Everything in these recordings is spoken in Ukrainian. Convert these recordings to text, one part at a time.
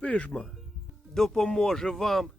Пижма допоможе вам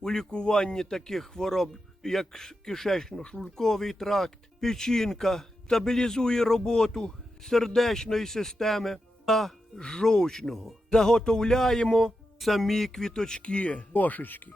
у лікуванні таких хвороб, як кишечно-шлунковий тракт, печінка, стабілізує роботу сердечної системи та жовчного. Заготовляємо самі квіточки, кошечки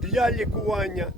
для лікування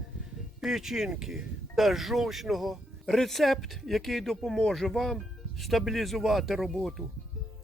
печінки та жовчного. Рецепт, який допоможе вам стабілізувати роботу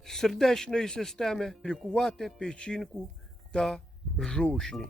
сердечної системи, лікувати печінку та жовчний.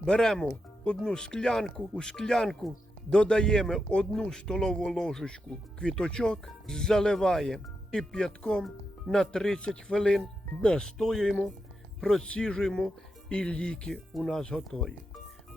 Беремо одну склянку, у склянку додаємо одну столову ложечку квіточок, заливаємо кип'ятком на 30 хвилин, настоюємо, проціжуємо і ліки у нас готові.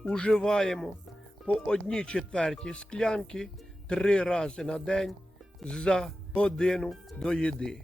Уживаємо по одній четвертій склянки три рази на день за годину до їди.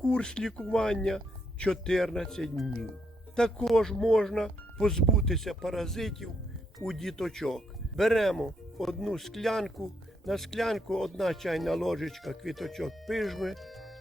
Курс лікування 14 днів. Також можна позбутися паразитів у діточок. Беремо одну склянку, на склянку одна чайна ложечка квіточок пижми,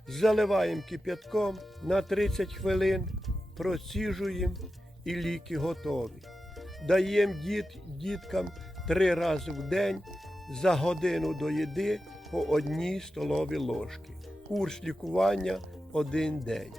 заливаємо кип'ятком на 30 хвилин, проціжуємо і ліки готові. Даємо діт, діткам три рази в день за годину до їди по одній столовій ложці. Курс лікування один день.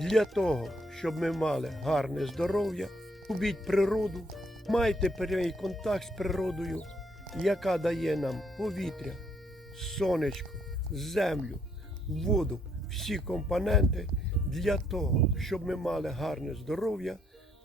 Для того, щоб ми мали гарне здоров'я, любіть природу, майте прямий контакт з природою, яка дає нам повітря, сонечко, землю, воду, всі компоненти для того, щоб ми мали гарне здоров'я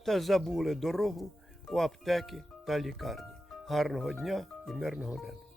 та забули дорогу у аптеки та лікарні. Гарного дня і мирного неба!